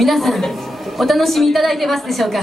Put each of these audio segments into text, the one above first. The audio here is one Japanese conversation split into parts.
皆さんお楽しみいただいてますでしょうか？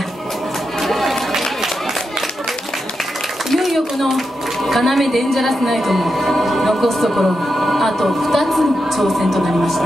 いよいよこの「要デンジャラスナイト」も残すところあと2つの挑戦となりました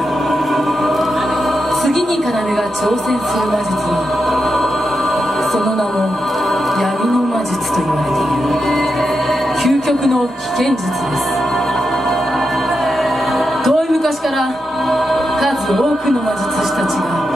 次に要が挑戦する魔術はその名も闇の魔術と言われている究極の危険術です遠い昔から数多くの魔術師たちが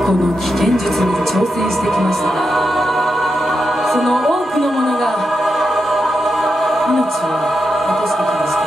この危険術に挑戦してきました。その多くの者が命を落としてきました。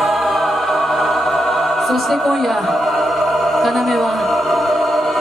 そして今夜要は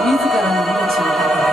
自らの命を懸けて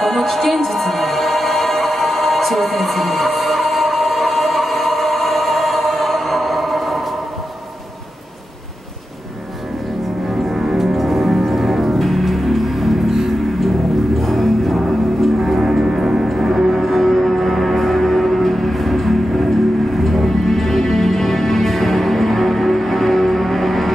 この危険術に挑戦するのです。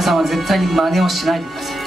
皆さんは絶対に真似をしないでください。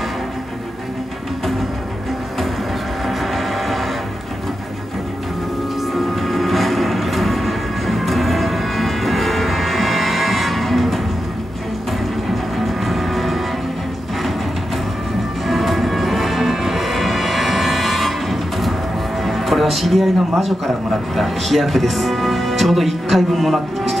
は知り合いの魔女からもらった飛躍です。ちょうど1回分もらってきました。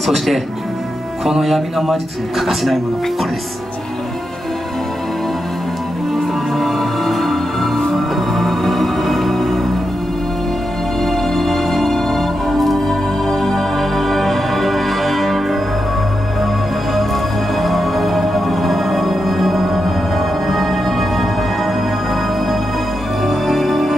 そしてこの闇の魔術に欠かせないものこれです。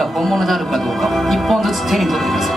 が本物であるかどうか1本ずつ手に取ってください。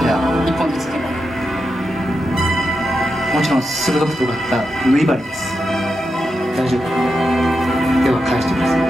では1本ずつ手に。もちろん鋭く尖った縫い針です。大丈夫。では返してください。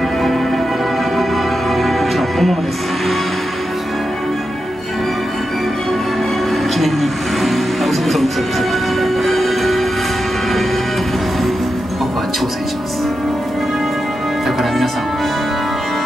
もちろん本物です。記念に。あ嘘嘘嘘嘘。僕は挑戦します。だから皆さん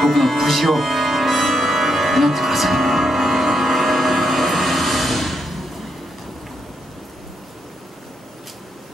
僕の無事を祈ってください。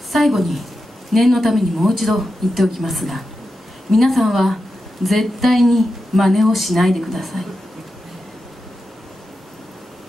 最後に念のためにもう一度言っておきますが皆さんは絶対に真似をしないでください。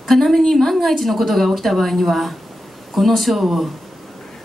要に万が一のことが起きた場合にはこのショーを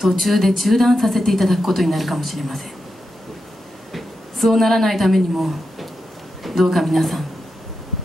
途中で中断させていただくことになるかもしれません。そうならないためにもどうか皆さん。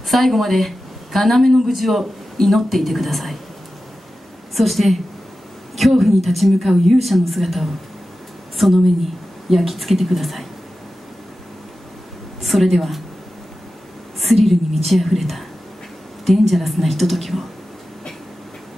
最後まで要の無事を祈っていてください。そして恐怖に立ち向かう勇者の姿をその目に焼き付けてください。それではスリルに満ち溢れたデンジャラスなひとときを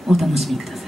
お楽しみください。